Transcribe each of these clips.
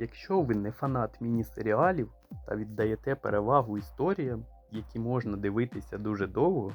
Якщо ви не фанат міні-серіалів та віддаєте перевагу історіям, які можна дивитися дуже довго,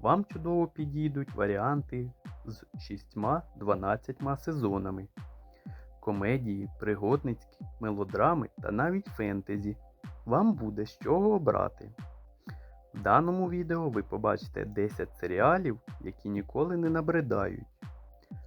вам чудово підійдуть варіанти з 6-12 сезонами. Комедії, пригодницькі, мелодрами та навіть фентезі. Вам буде з чого обрати. В даному відео ви побачите 10 серіалів, які ніколи не набридають.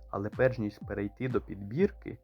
Але перш ніж перейти до підбірки,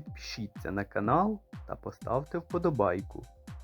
підпишіться на канал та поставте вподобайку.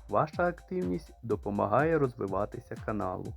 Ваша активність допомагає розвиватися каналу.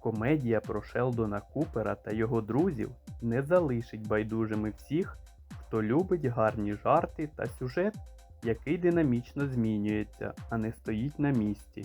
Комедія про Шелдона Купера та його друзів не залишить байдужими всіх, хто любить гарні жарти та сюжет, який динамічно змінюється, а не стоїть на місці.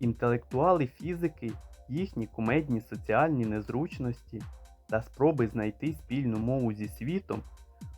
Інтелектуали фізики, їхні кумедні соціальні незручності та спроби знайти спільну мову зі світом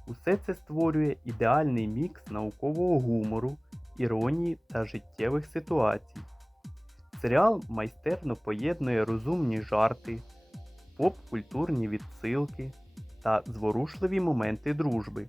усе це створює ідеальний мікс наукового гумору, іронії та життєвих ситуацій. Серіал майстерно поєднує розумні жарти, поп-культурні відсилки та зворушливі моменти дружби.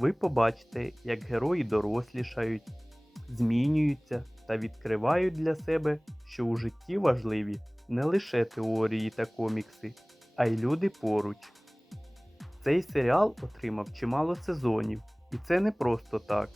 Ви побачите, як герої дорослішають, змінюються та відкривають для себе, що у житті важливі не лише теорії та комікси, а й люди поруч. Цей серіал отримав чимало сезонів, і це не просто так.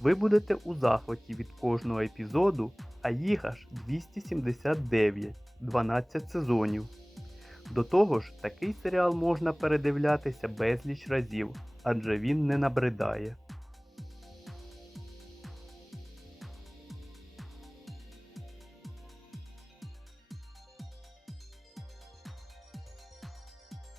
Ви будете у захваті від кожного епізоду, а їх аж 279, 12 сезонів. До того ж, такий серіал можна передивлятися безліч разів, адже він не набридає.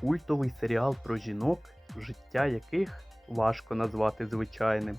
Культовий серіал про жінок, життя яких важко назвати звичайним.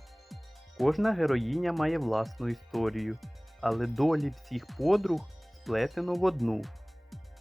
Кожна героїня має власну історію, але долі всіх подруг сплетено в одну.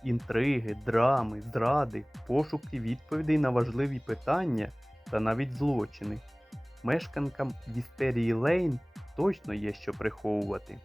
Інтриги, драми, зради, пошуки відповідей на важливі питання та навіть злочини. Мешканкам Вістерії Лейн точно є що приховувати.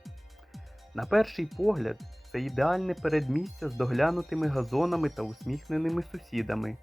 На перший погляд, це ідеальне передмістя з доглянутими газонами та усміхненими сусідами,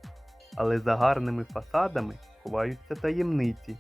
але за гарними фасадами ховаються таємниці,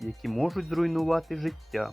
які можуть зруйнувати життя.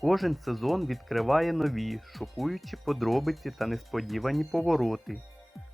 Кожен сезон відкриває нові, шокуючі подробиці та несподівані повороти,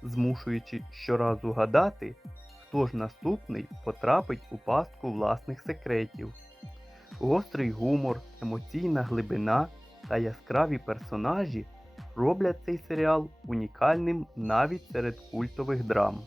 змушуючи щоразу гадати, хто ж наступний потрапить у пастку власних секретів. Гострий гумор, емоційна глибина та яскраві персонажі роблять цей серіал унікальним навіть серед культових драм.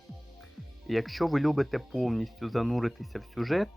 Якщо ви любите повністю зануритися в сюжет,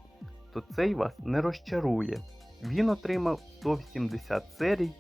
то цей вас не розчарує. Він отримав 180 серій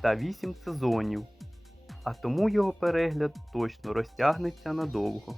та 8 сезонів, а тому його перегляд точно розтягнеться надовго.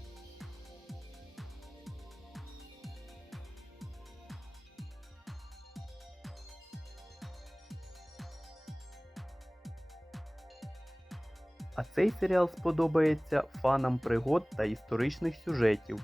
А цей серіал сподобається фанам пригод та історичних сюжетів.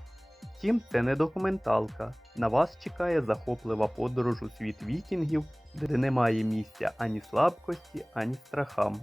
Втім, це не документалка. На вас чекає захоплива подорож у світ вікінгів, де немає місця ані слабкості, ані страхам.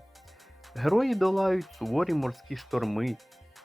Герої долають суворі морські шторми,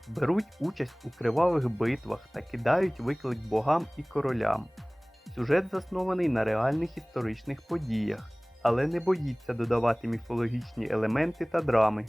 беруть участь у кривавих битвах та кидають виклик богам і королям. Сюжет заснований на реальних історичних подіях, але не боїться додавати міфологічні елементи та драми.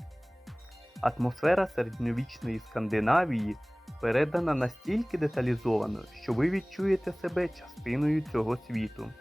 Атмосфера середньовічної Скандинавії передана настільки деталізовано, що ви відчуєте себе частиною цього світу.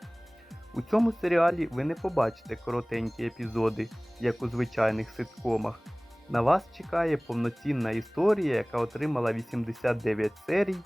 У цьому серіалі ви не побачите коротенькі епізоди, як у звичайних ситкомах. На вас чекає повноцінна історія, яка отримала 89 серій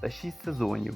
та 6 сезонів.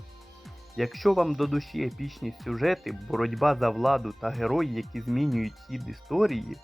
Якщо вам до душі епічні сюжети, боротьба за владу та герої, які змінюють хід історії,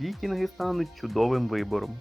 вікінги стануть чудовим вибором.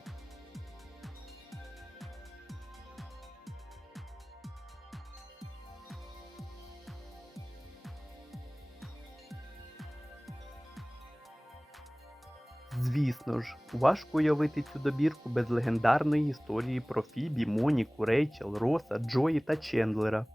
Звісно ж, важко уявити цю добірку без легендарної історії про Фібі, Моніку, Рейчел, Роса, Джої та Чендлера.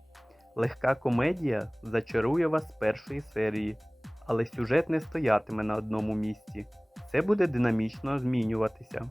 Легка комедія зачарує вас з першої серії, Але сюжет не стоятиме на одному місці. Це буде динамічно змінюватися.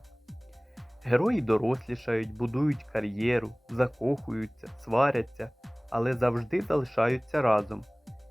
Герої дорослішають, будують кар'єру, закохуються, сваряться, але завжди залишаються разом.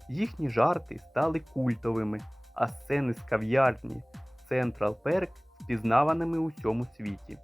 Їхні жарти стали культовими, а сцени з кав'ярні Central Perk впізнаваними у всьому світі.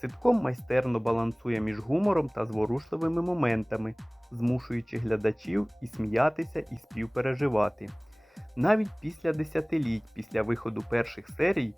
Ситком майстерно балансує між гумором та зворушливими моментами, змушуючи глядачів і сміятися, і співпереживати. Навіть після десятиліть після виходу перших серій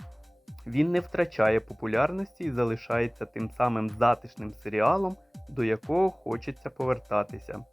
він не втрачає популярності і залишається тим самим затишним серіалом, до якого хочеться повертатися.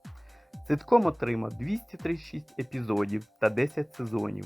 Ситком отримав 236 епізодів та 10 сезонів.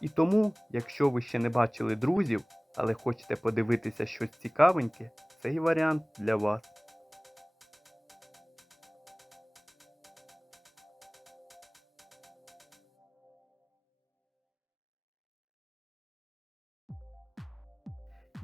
І тому, якщо ви ще не бачили друзів, але хочете подивитися щось цікавеньке, цей варіант для вас.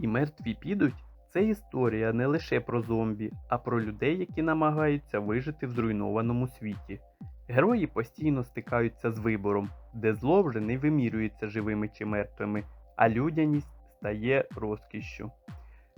І мертві підуть це історія не лише про зомбі, а про людей, які намагаються вижити в зруйнованому світі. Герої постійно стикаються з вибором, де зло вже не вимірюється живими чи мертвими, а людяність стає розкішшю.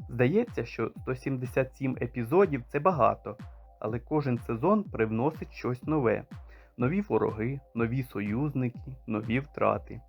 Здається, що 177 епізодів це багато, але кожен сезон привносить щось нове: нові вороги, нові союзники, нові втрати.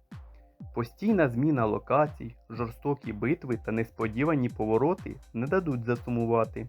Постійна зміна локацій, жорстокі битви та несподівані повороти не дадуть засумувати.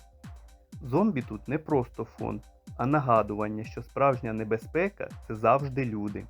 Зомбі тут не просто фон, а нагадування, що справжня небезпека це завжди люди.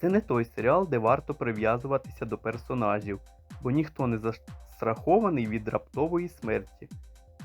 Це не той серіал, де варто прив'язуватися до персонажів, бо ніхто не застрахований від раптової смерті.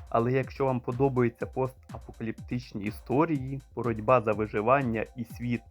Але якщо вам подобаються постапокаліптичні історії, боротьба за виживання і світ,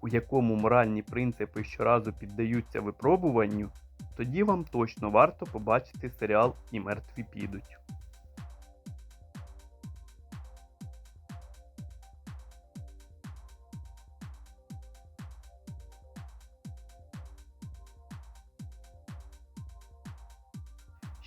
у якому моральні принципи щоразу піддаються випробуванню, тоді вам точно варто побачити серіал І мертві підуть.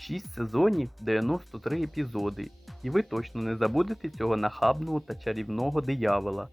Шість сезонів 93 епізоди, і ви точно не забудете цього нахабного та чарівного диявола.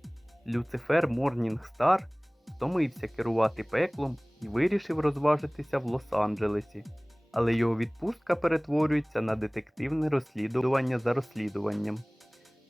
Люцифер Морнінгстар втомився керувати пеклом і вирішив розважитися в Лос-Анджелесі, але його відпустка перетворюється на детективне розслідування за розслідуванням.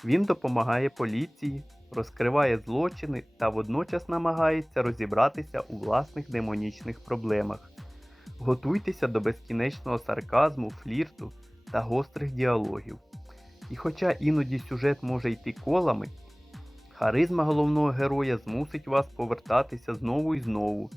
Він допомагає поліції, розкриває злочини та водночас намагається розібратися у власних демонічних проблемах. Готуйтеся до безкінечного сарказму, флірту та гострих діалогів. І хоча іноді сюжет може йти колами, харизма головного героя змусить вас повертатися знову і знову.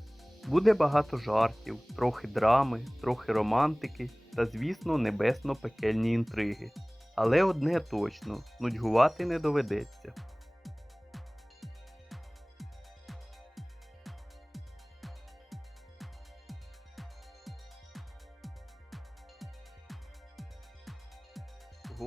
Буде багато жартів, трохи драми, трохи романтики та, звісно, небесно-пекельні інтриги. Але одне точно нудьгувати не доведеться.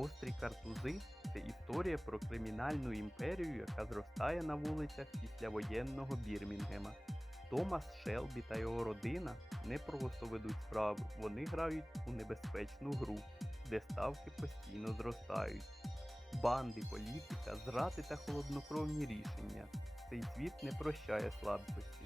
Гострі картузи це історія про кримінальну імперію, яка зростає на вулицях післявоєнного Бірмінгема. Томас Шелбі та його родина не просто ведуть справу, вони грають у небезпечну гру, де ставки постійно зростають. Банди, політика, зради та холоднокровні рішення. Цей світ не прощає слабкості.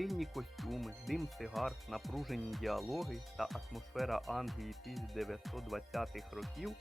Стильні костюми, дим сигар, напружені діалоги та атмосфера Англії 1920-х років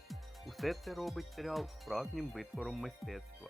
усе це робить серіал справжнім витвором мистецтва.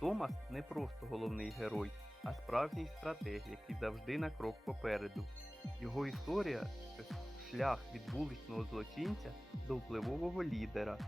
Томас не просто головний герой, а справжній стратег, який завжди на крок попереду. Його історія це шлях від вуличного злочинця до впливового лідера,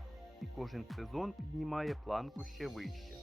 і кожен сезон піднімає планку ще вище.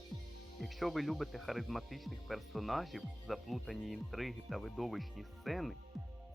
Якщо ви любите харизматичних персонажів, заплутані інтриги та видовищні сцени,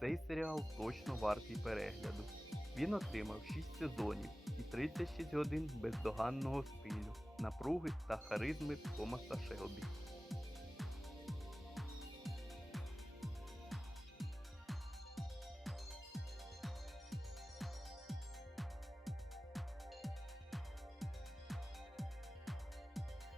цей серіал точно вартий перегляду. Він отримав 6 сезонів і 36 годин бездоганного стилю, напруги та харизми Томаса Шелбі.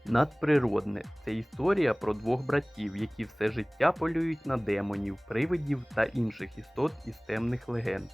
Надприродне це історія про двох братів, які все життя полюють на демонів, привидів та інших істот із темних легенд.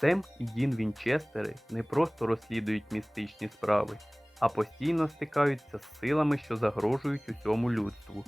Сем і Дін Вінчестери не просто розслідують містичні справи, а постійно стикаються з силами, що загрожують усьому людству.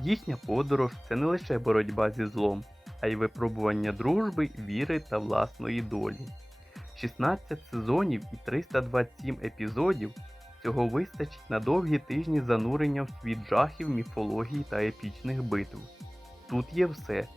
Їхня подорож це не лише боротьба зі злом, а й випробування дружби, віри та власної долі. 16 сезонів і 327 епізодів цього вистачить на довгі тижні занурення в світ жахів, міфології та епічних битв. Тут є все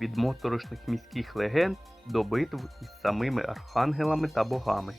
від моторошних міських легенд до битв із самими архангелами та богами.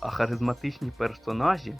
А харизматичні персонажі,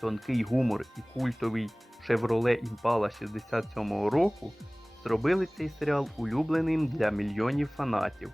тонкий гумор і культовий Chevrolet Impala 67-го року зробили цей серіал улюбленим для мільйонів фанатів.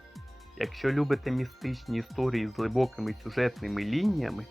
Якщо любите містичні історії з глибокими сюжетними лініями,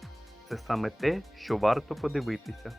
це саме те, що варто подивитися.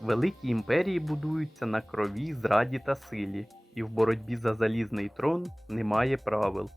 Великі імперії будуються на крові, зраді та силі, і в боротьбі за залізний трон немає правил.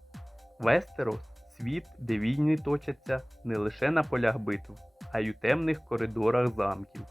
Вестерос світ, де війни точаться не лише на полях битв, й у темних коридорах замків.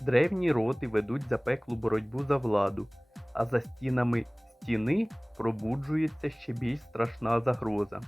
Древні роди ведуть запеклу боротьбу за владу, а за стінами стіни пробуджується ще більш страшна загроза.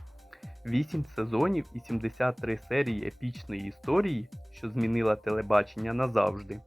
Вісім сезонів і 73 серії епічної історії, що змінила телебачення назавжди.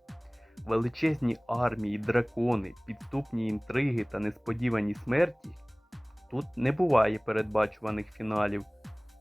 Величезні армії, дракони, підступні інтриги та несподівані смерті. Тут не буває передбачуваних фіналів.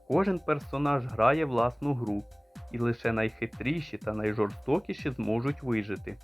Кожен персонаж грає власну гру, і лише найхитріші та найжорстокіші зможуть вижити.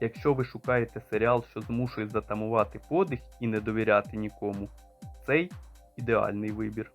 Якщо ви шукаєте серіал, що змушує затамувати подих і не довіряти нікому, цей ідеальний вибір.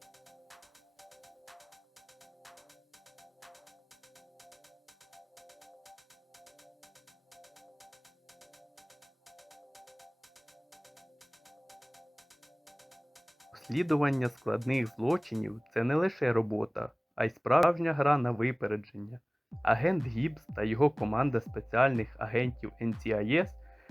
Розслідування складних злочинів це не лише робота, а й справжня гра на випередження. Агент Гібс та його команда спеціальних агентів NCIS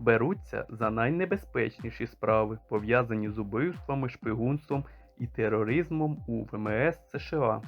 беруться за найнебезпечніші справи, пов'язані з убивствами, шпигунством і тероризмом у ВМС США.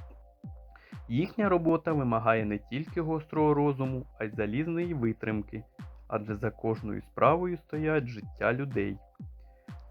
Їхня робота вимагає не тільки гострого розуму, а й залізної витримки, адже за кожною справою стоять життя людей.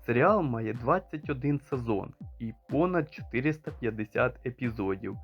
Серіал має 21 сезон і понад 450 епізодів.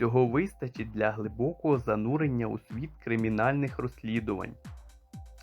Цього вистачить для глибокого занурення у світ кримінальних розслідувань.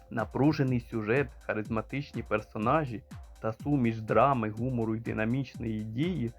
Напружений сюжет, харизматичні персонажі та суміш драми, гумору і динамічної дії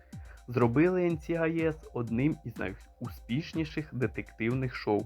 зробили NCIS одним із найуспішніших детективних шоу.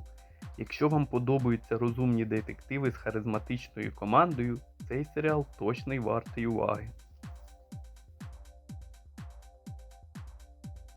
Якщо вам подобаються розумні детективи з харизматичною командою, цей серіал точно й вартий уваги.